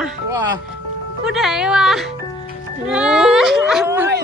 ะว่าผู้ใดวะโอ้ย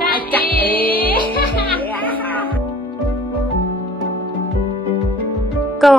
จ้าเอ๋ก็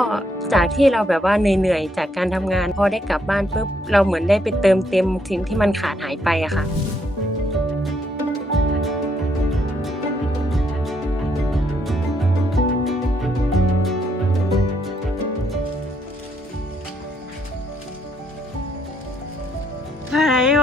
จากที่เราแบบว่าเหนื่อยๆจากการทำงาน พอได้กลับบ้านปุ๊บเราเหมือนได้ไปเติมเต็มสิ่งที่มันขาดหายไปอะค่ะ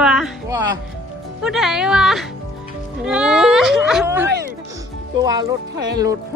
วะว่าผู้ใดวะโอ้ยตัวรถไฟรถไฟ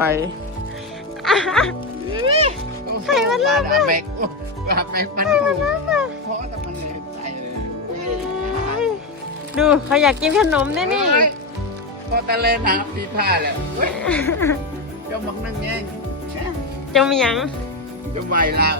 ใครมันรับอะแบกว่าแบกมันถูกเพราะแต่มันเลยใส่เลยดูเขาอยากกินขนมด้วยนี่พอตะเลน้ำตีท่าแล้วเว้ยเจ้ามักนั่งแง่งจมหยังเจ้าใบลาว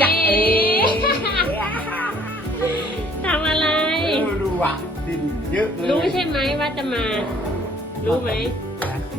จ้าเอ๋ทำอะไรเออดูอะดินเยอะเลยรู้ใช่ไหมว่าจะมา รู้ไหม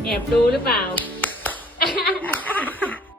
แอบดูหรือเปล่า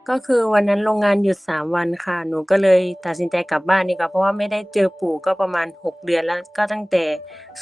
ก็คือวันนั้นโรงงานหยุดสามวันค่ะ หนูก็เลยตัดสินใจกลับบ้านดีกว่าเพราะว่าไม่ได้เจอปู่ก็ประมาณหกเดือนแล้วก็ตั้งแต่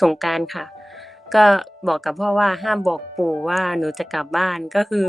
สงกรารค่ะ ก็บอกกับพ่อว่าห้ามบอกปู่ว่าหนูจะกลับบ้านก็คือ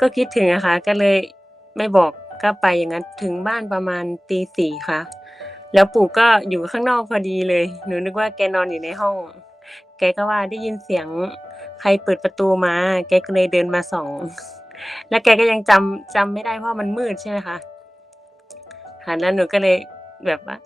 ก็คิดถึงนะคะ ก็เลยไม่บอก ก็ไปอย่างนั้นถึงบ้านประมาณตีสี่ค่ะ แล้วปู่ก็อยู่ข้างนอกพอดีเลย หนูนึกว่าแกนอนอยู่ในห้อง แกก็ว่าได้ยินเสียงใครเปิดประตูมา แกก็เลยเดินมาส่อง แล้วแกก็ยังจำจำไม่ได้เพราะมันมืดใช่ไหมคะค่ะแล้วหนูก็เลยแบบว่า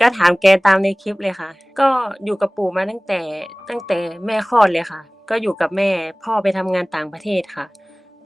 ก็ถามแกตามในคลิปเลยค่ะ ก็อยู่กับปู่มาตั้งแต่ตั้งแต่แม่คลอดเลยค่ะ ก็อยู่กับแม่พ่อไปทำงานต่างประเทศค่ะ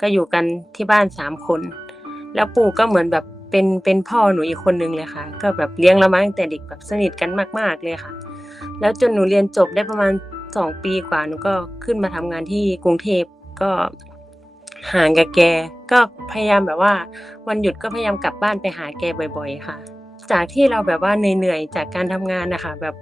ก็อยู่กันที่บ้านสามคน แล้วปู่ก็เหมือนแบบเป็นเป็นพ่อหนูอีกคนนึงเลยค่ะ ก็แบบเลี้ยงเรามาตั้งแต่เด็กแบบสนิทกันมาก ๆเลยค่ะ แล้วจนหนูเรียนจบได้ประมาณสองปีกว่าหนูก็ขึ้นมาทำงานที่กรุงเทพก็ห่างกับแก ก็พยายามแบบว่า วันหยุดก็พยายามกลับบ้านไปหาแกบ่อย ๆ ค่ะ จากที่เราแบบว่าเหนื่อยๆจากการทำงานนะคะแบบ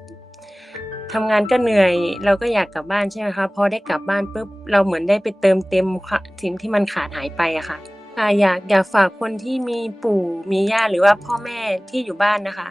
ทำงานก็เหนื่อยเราก็อยากกลับบ้านใช่ไหมคะพอได้กลับบ้านปุ๊บเราเหมือนได้ไปเติมเต็มสิ่งที่มันขาดหายไปอะค่ะ อ่าอยากอยากฝากคนที่มีปู่มีย่าหรือว่าพ่อแม่ที่อยู่บ้านนะคะ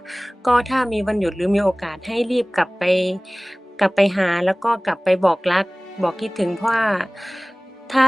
ก็ถ้ามีวันหยุดหรือมีโอกาสให้รีบกลับไป กลับไปหาแล้วก็กลับไปบอกรัก บอกคิดถึงเพราะว่าถ้า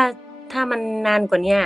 ถ้ามันนานกว่าเนี้ย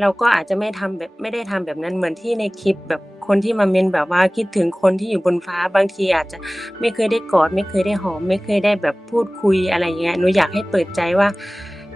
เราก็อาจจะไม่ทำแบบไม่ได้ทำแบบนั้นเหมือนที่ในคลิปแบบคนที่มาเมนแบบว่าคิดถึงคนที่อยู่บนฟ้าบางทีอาจจะไม่เคยได้กอด ไม่เคยได้หอม ไม่เคยได้แบบพูดคุยอะไรอย่างเงี้ยหนูอยากให้เปิดใจว่า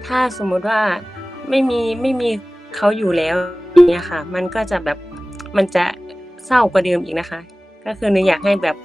ถ้าสมมุติว่าไม่มีไม่มี เขาอยู่แล้วเนี่ยค่ะ มันก็จะแบบมันจะเศร้ากว่าเดิมอีกนะคะ ก็คือหนูอยากให้แบบ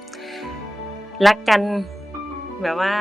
รักกันแบบว่า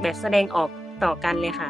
แบบแสดงออกต่อกันเลยค่ะ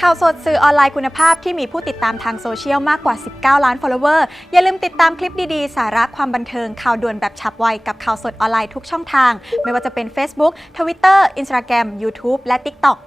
ข่าวสดสื่อออนไลน์คุณภาพที่มีผู้ติดตามทางโซเชียลมากกว่า 19 ล้าน follower อย่าลืมติดตามคลิปดีๆ สาระความบันเทิง ข่าวด่วนแบบฉับไว กับข่าวสดออนไลน์ทุกช่องทาง ไม่ว่าจะเป็น Facebook Twitter Instagram YouTube และ TikTok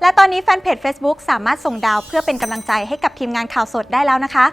และตอนนี้แฟนเพจ Facebook สามารถส่งดาวเพื่อเป็นกำลังใจให้กับทีมงานข่าวสดได้แล้วนะคะ